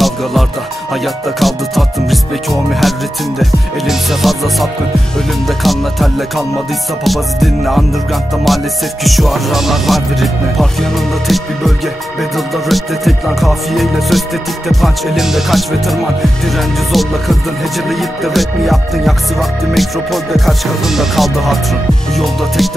dalgalarda Hayatta kaldı tatlım. Respect homie her ritimde. Elimse fazla sapkın Ölümde kanla telle kalmadıysa papazı dinle. Underground'da maalesef ki şu aralar var bir ritmi Park yanında tek bir bölge Battle'da rapte tek lan. Kafiyeyle Söz tetikte punch elimde kaç ve tırman. Direnci zorla kırdın heceleyip de rap mi yaptın? Yaksı vakti metropolde kaç kadın da kaldı hatrın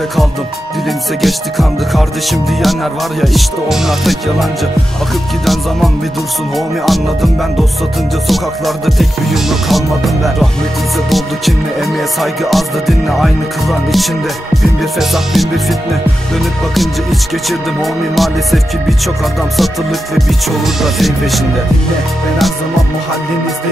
Tekte kaldım. Dilimse geçti kandı. Kardeşim diyenler var ya işte onlar tek yalancı. Akıp giden zaman bir dursun homie anladım ben. Dost satınca sokaklarda tek bir yumruk kalmadım ben. Rahmetinize doldu kinli emeğe saygı az da dinle Aynı kıvan içinde. Bin bir fesat bin bir fitne. Dönüp bakınca iç geçirdim homie. Maalesef ki birçok adam satılık ve birçoğu da fame peşinde. Dinle ben her zaman mahallenizde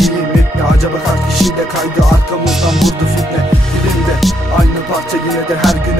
yiyeyim etme Acaba kaç kişiyle kaydı arkamızdan vurdu fitne. Dilimde aynı parça yine de her artıyor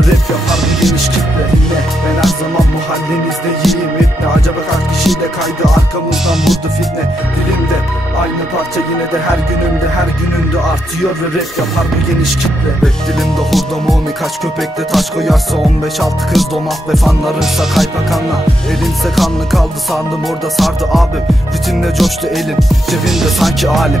bir geniş kitle Dinle ben her zaman mahallenizde yiyeyim etme Acaba kaç kişiyle kaydı arkamızdan vurdu fitne. Dilimde aynı parça yine de her günümde her gününde artıyor ve rap yapar bir geniş kitle. Rap dilimde hurda momi kaç köpekte taş koyarsa 15-6 kız domak ve fanlarınsa kaypakanla Elimse kanlı kaldı sandım orada sardı abim Ritimle coştu elim cebimde sanki alim.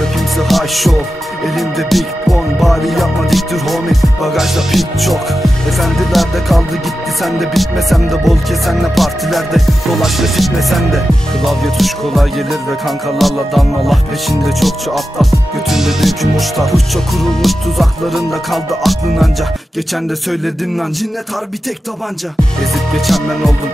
Rapimse high show Elimde big bon bari yapma diktir homie Bagajda pik çok. Efendilerde kaldı gitti sende bitmesem de bol kesenle partilerde Dolaş ve fitmesen de Klavye tuş kolay gelir ve kankalarla damlalah peşinde çokça aptal. Götünde dünkü muştar Kuşça kurulmuş tuzaklarında kaldı aklın anca. Geçen de söyledim lan cinnet harbi tek tabanca. Ezip geçen ben oldum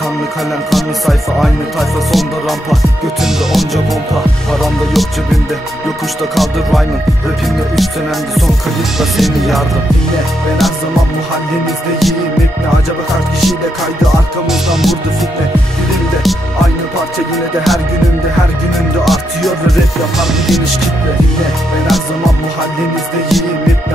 kanlı kalem kanlı sayfa. Aynı tayfa sonda rampa. Götünde onca pompa. Paramda yok cebimde. Yokuşta kaldı rhyme'ın Rapimle üstlenendi son kayıtla seni yardım. Dinle ben her zaman mahallenizde yiyeyim etme Acaba kaç kişiyle kaydı? Arkamızdan vurdu fitne Dilimde. Aynı parça yine de her günümde her gününde artıyor ve rap yapar bir geniş kitle. Dinle ben her zaman mahallenizde yiyeyim. Etme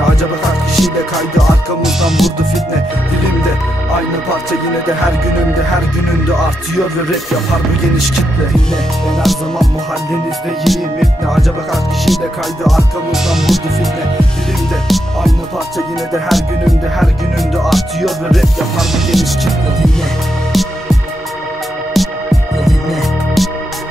Acaba kaç kişiyle kaydı arkamızdan vurdu fitne. Dilimde aynı parça yine de her günümde her gününde artıyor ve rap yapar bir geniş kitle. Dinle ben her zaman mahallenizde yiyeyim. Etme Acaba kaç kişiyle kaydı arkamızdan vurdu fitne. Dilimde aynı parça yine de her günümde her gününde artıyor ve rap yapar bir